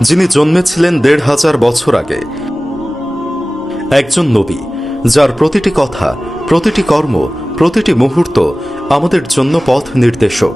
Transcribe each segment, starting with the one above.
যিনি জন্মেছিলেন দেড় হাজার বছর আগে। একজন নবী, যার প্রতিটি কথা, প্রতিটি কর্ম, প্রতিটি মুহূর্ত আমাদের জন্য পথ নির্দেশক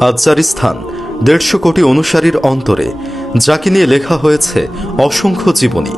আজ যার স্থান দেড়শো কোটি অনুসারীর অন্তরে, যাকে নিয়ে লেখা হয়েছে অসংখ্য জীবনী।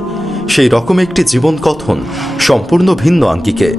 সেই রকম একটি জীবন কথন সম্পূর্ণ ভিন্ন আঙ্গিকে।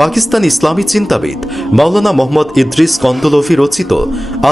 পাকিস্তান ইসলামী চিন্তাবিদ মাওলানা মোহাম্মদ ইদ্রিস কন্দলভি রচিত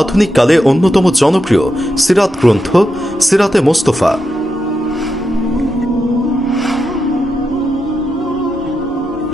আধুনিক কালে অন্যতম জনপ্রিয় সিরাত গ্রন্থ সিরাতে মোস্তফা।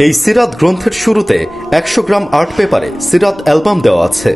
এই সিরাত গ্রন্থের শুরুতে একশো গ্রাম আর্ট পেপারে সিরাত অ্যালবাম দেওয়া আছে।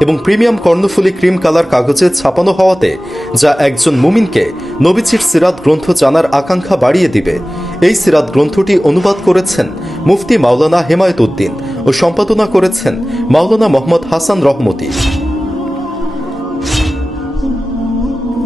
এবং প্রিমিয়াম কর্ণফুলী ক্রিম কালার কাগজে ছাপানো হওয়াতে যা একজন মুমিনকে নবীজির সিরাত গ্রন্থ জানার আকাঙ্ক্ষা বাড়িয়ে দিবে। এই সিরাত গ্রন্থটি অনুবাদ করেছেন মুফতি মাওলানা হেমায়ত উদ্দিন ও সম্পাদনা করেছেন মাওলানা মোহাম্মদ হাসান রহমতি।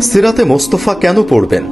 সিরাতে মোস্তফা কেন পড়বেন?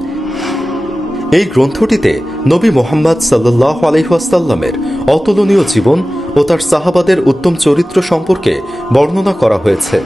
এই গ্রন্থটিতে নবী মোহাম্মদ সাল্লাহ আলহাসাল্লামের অতুলনীয় জীবন ও তার সাহাবাদের উত্তম চরিত্র সম্পর্কে বর্ণনা করা হয়েছে।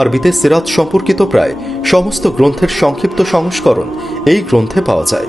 আরবিতে সিরাত সম্পর্কিত প্রায় সমস্ত গ্রন্থের সংক্ষিপ্ত সংস্করণ এই গ্রন্থে পাওয়া যায়।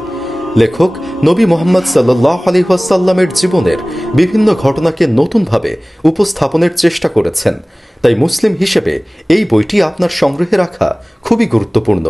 লেখক নবী মোহাম্মদ সাল্লাহ আলহাসাল্লামের জীবনের বিভিন্ন ঘটনাকে নতুনভাবে উপস্থাপনের চেষ্টা করেছেন। তাই মুসলিম হিসেবে এই বইটি আপনার সংগ্রহে রাখা খুবই গুরুত্বপূর্ণ।